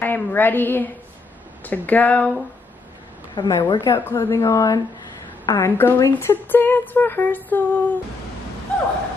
Good morning, everybody. I am ready to go. Have my workout clothing on. I'm going to dance rehearsal.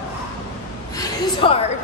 It's hard.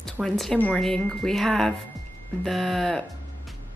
It's Wednesday morning. We have the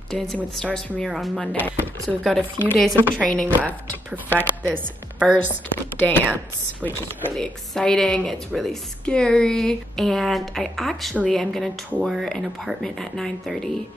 Dancing with the Stars premiere on Monday. So we've got a few days of training left to perfect this first dance, which is really exciting. It's really scary. And I actually am gonna tour an apartment at 9.30.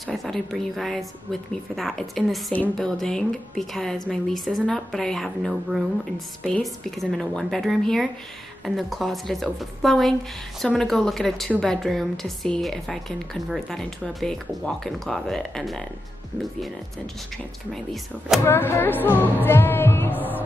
So I thought I'd bring you guys with me for that. It's in the same building because my lease isn't up, but I have no room and space because I'm in a one bedroom here and the closet is overflowing. So I'm gonna go look at a two bedroom to see if I can convert that into a big walk-in closet and then move units and just transfer my lease over. Rehearsal days.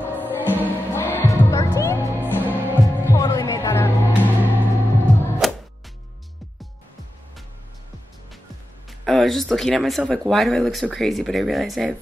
Was just looking at myself like, why do I look so crazy? But I realized I have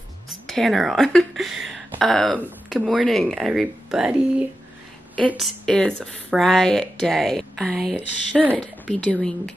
tanner on. um, good morning, everybody. It is Friday. I should be doing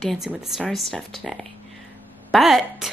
Dancing with the Stars stuff today, but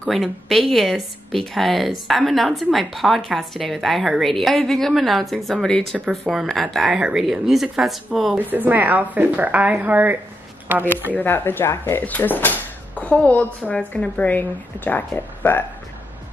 going to Vegas because I'm announcing my podcast today with iHeartRadio. I think I'm announcing somebody to perform at the iHeartRadio Music Festival. This is my outfit for iHeart, obviously without the jacket. It's just cold, so I was gonna bring a jacket, but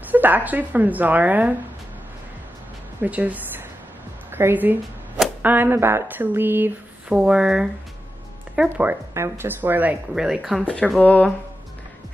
this is actually from Zara, which is crazy. I'm about to leave for the airport. I just wore like really comfortable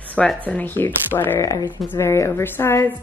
sweats and a huge sweater. Everything's very oversized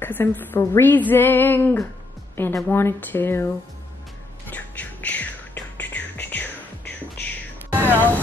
because I'm freezing and I wanted to.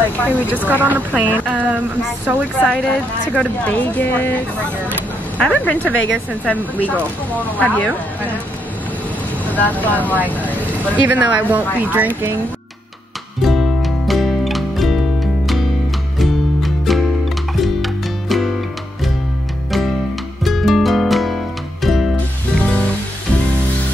Okay, we just got on the plane. Um, I'm so excited to go to Vegas. I haven't been to Vegas since I'm legal. Have you? So that's why I'm like, Even though I won't be drinking.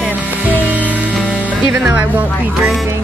Champagne. Even though I won't be drinking.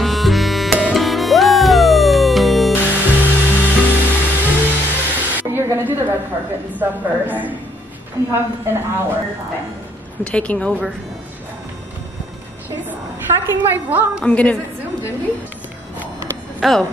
you're gonna do the red carpet and stuff first. You have an hour. I'm taking over. She's hacking my vlog. I'm gonna- Is it zoomed in me? Oh,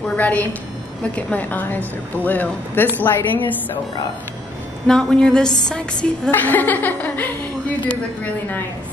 We're ready. Look at my eyes, they're blue. This lighting is so rough. Not when you're this sexy though. You do look really nice.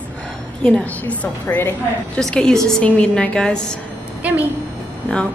you know, She's so pretty. just get used to seeing me tonight, guys. Emmy. No,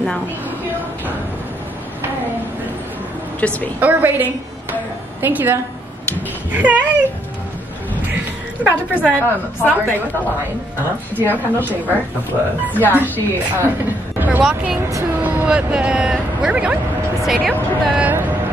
no. Just me. Oh, we're waiting. Thank you though. Hey! I'm about to present Um, something. with a line. Do you know Kendall Shaver? Of course. Yeah, she. Um, we're walking to the. Where are we going? The stadium? The.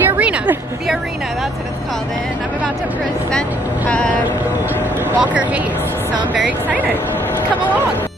The arena. the arena. That's what it's called. And I'm about to present uh, Walker Hayes. So I'm very excited. Come along.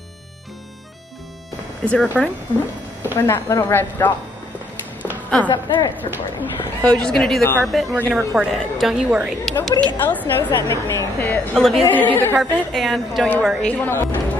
Is it recording? When that little red dot is Uh, up there, it's recording. Hoji's gonna do the carpet and we're gonna record it. Don't you worry. Nobody else knows that nickname. Olivia's gonna do the carpet and don't you worry. Thank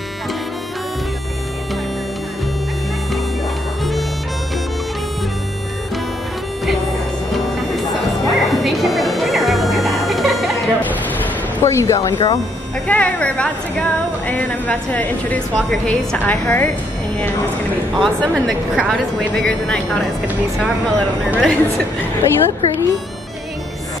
Where are you going, girl? Okay, we're about to go, and I'm about to introduce Walker Hayes to iHeart, and it's gonna be awesome. And the crowd is way bigger than I thought it was gonna be, so I'm a little nervous. But you look pretty. Thanks.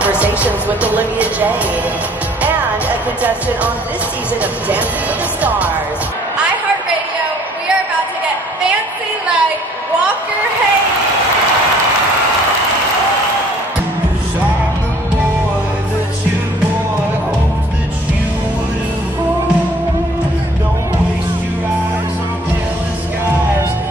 Conversations with Olivia Jade and a contestant on this season of Dancing with the Stars.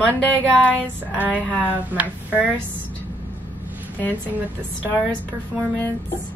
Monday, guys, I have my first Dancing with the Stars performance.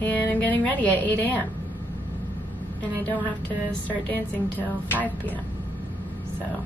And I'm getting ready at 8 a.m. And I don't have to start dancing till 5 p.m. So,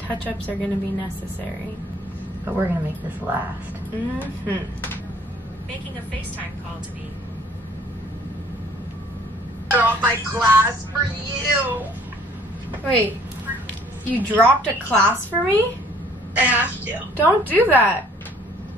touch-ups are gonna be necessary. But we're gonna make this last. Mm-hmm. Making a FaceTime call to me. Drop my class for you. Wait, you dropped a class for me? I have to. Don't do that.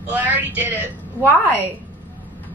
Well, I already did it Why?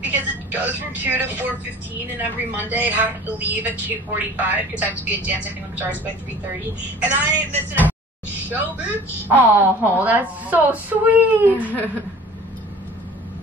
because it goes from two to four fifteen, and every Monday I have to leave at two forty five because I have to be at Dancing with the Stars by three thirty, and I ain't missing a show, bitch. Oh, that's so sweet.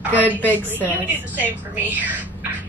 Good big sis. You would do the same for me,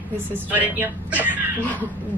This is true. wouldn't you?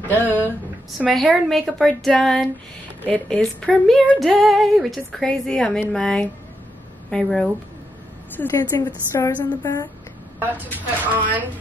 Duh. So my hair and makeup are done. It is premiere day, which is crazy. I'm in my my robe. This is Dancing with the Stars on the back. About to put on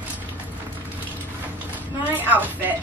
my outfit.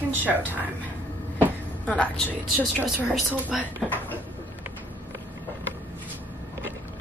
It's showtime. Not actually, it's just dress rehearsal, but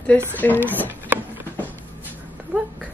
this is the look.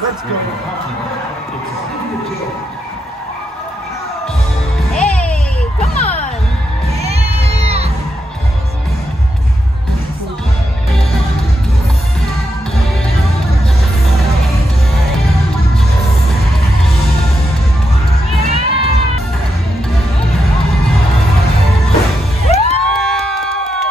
Hey,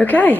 Okay,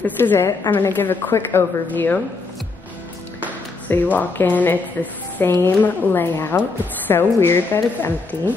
this is it. I'm gonna give a quick overview. So you walk in, it's the same layout. It's so weird that it's empty.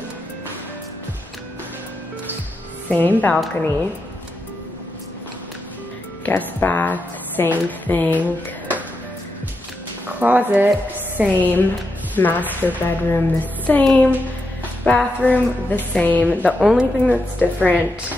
Same balcony. Guest bath, same thing. Closet, same. Master bedroom, the same. Bathroom, the same. The only thing that's different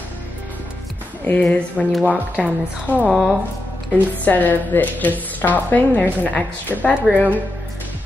is when you walk down this hall, instead of it just stopping, there's an extra bedroom,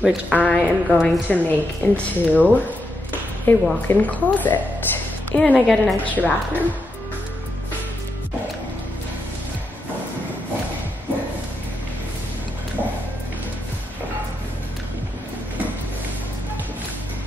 which I am going to make into a walk-in closet. And I get an extra bathroom.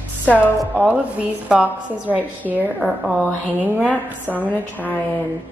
So all of these boxes right here are all hanging racks. So I'm gonna try and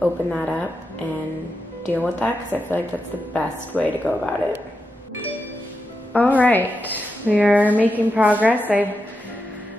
open that up and deal with that because I feel like that's the best way to go about it. All right, we are making progress. I've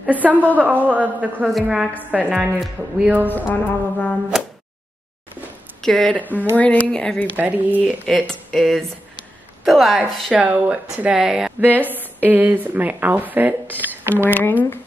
assembled all of the clothing racks, but now I need to put wheels on all of them. Good morning, everybody. It is the live show today. This is my outfit I'm wearing.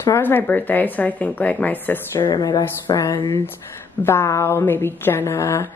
Tomorrow's my birthday, so I think like my sister, my best friends, Val, maybe Jenna,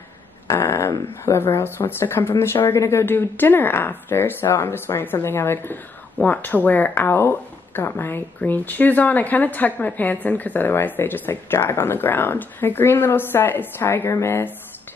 um, whoever else wants to come from the show are gonna go do dinner after. So I'm just wearing something I would want to wear out. Got my green shoes on. I kind of tucked my pants in because otherwise they just like drag on the ground. My green little set is Tiger Mist.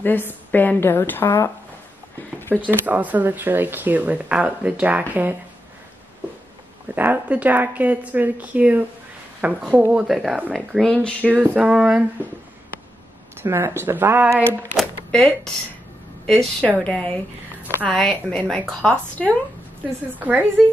This bandeau top which just also looks really cute without the jacket. Without the jacket, it's really cute. I'm cold, I got my green shoes on to match the vibe. It is show day. I am in my costume. This is crazy.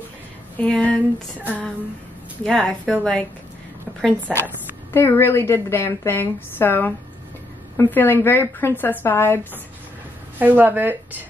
And um, yeah, I feel like a princess. They really did the damn thing, so I'm feeling very princess vibes. I love it.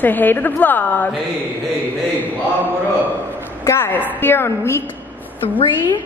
Say hey to the vlog. Hey, hey, hey, vlog, what up? Guys, we are on week three,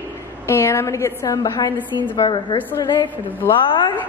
and I'm gonna get some behind the scenes of our rehearsal today for the vlog.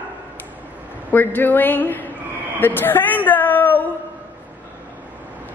We're doing the tango.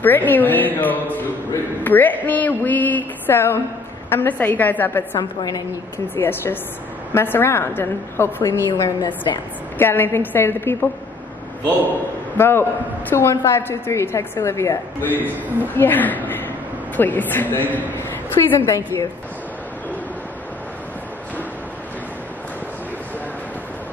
Britney week. Tango to Britney. Britney week. So I'm gonna set you guys up at some point and you can see us just mess around and hopefully me learn this dance. Got anything to say to the people? Vote, Vote 21523, text Olivia. please. Yeah, please. Thank you. Please and thank you.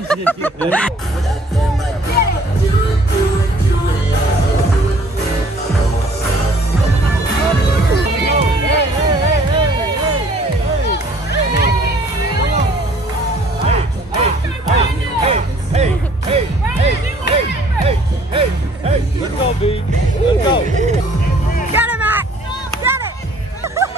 Vamos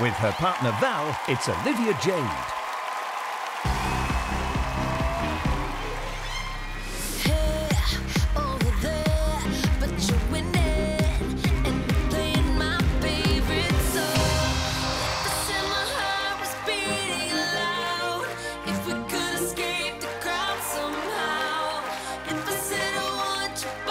With her partner Val, it's Olivia Jade.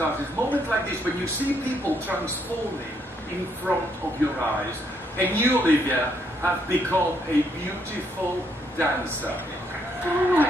Dancing with the Stars is moments like this when you see people transforming in front of your eyes, and you, Olivia, have become a beautiful dancer. Oh,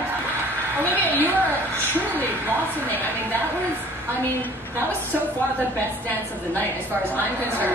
Olivia, you are truly blossoming. I mean, that was, I mean, that was so far the best dance of the night, as far as I'm concerned.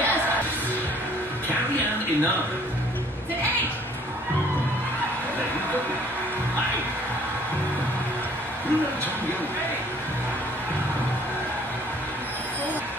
Yes, Carrie Ann Inaba. it's an eight. There you go. Hey. Bruno Tango.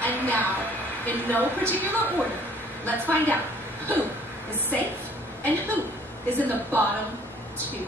And now, in no particular order, let's find out who is safe and who is in the bottom two.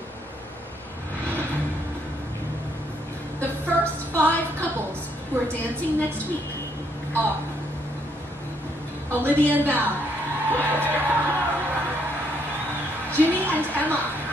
The first five couples who are dancing next week are Olivia and Val, Jimmie and Emma,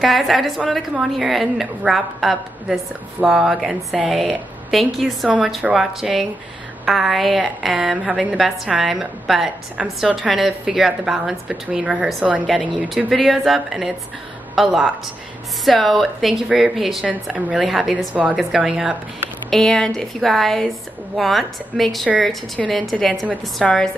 Guys, I just wanted to come on here and wrap up this vlog and say thank you so much for watching. I am having the best time, but I'm still trying to figure out the balance between rehearsal and getting YouTube videos up, and it's a lot. So thank you for your patience. I'm really happy this vlog is going up. And if you guys want, make sure to tune in to Dancing with the Stars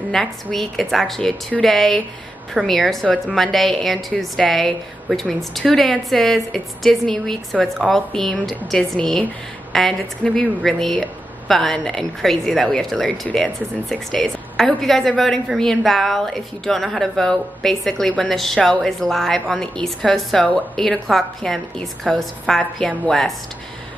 next week. It's actually a two-day premiere, so it's Monday and Tuesday, which means two dances. It's Disney week, so it's all themed Disney, and it's gonna be really fun and crazy that we have to learn two dances in six days. I hope you guys are voting for me and Val. If you don't know how to vote, basically when the show is live on the East Coast, so 8 o'clock p.m. East Coast, 5 p.m. West,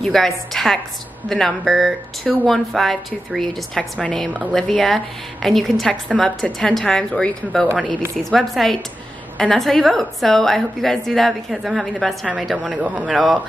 you guys text the number 21523. You Just text my name, Olivia, and you can text them up to 10 times or you can vote on ABC's website. And that's how you vote. So I hope you guys do that because I'm having the best time. I don't want to go home at all.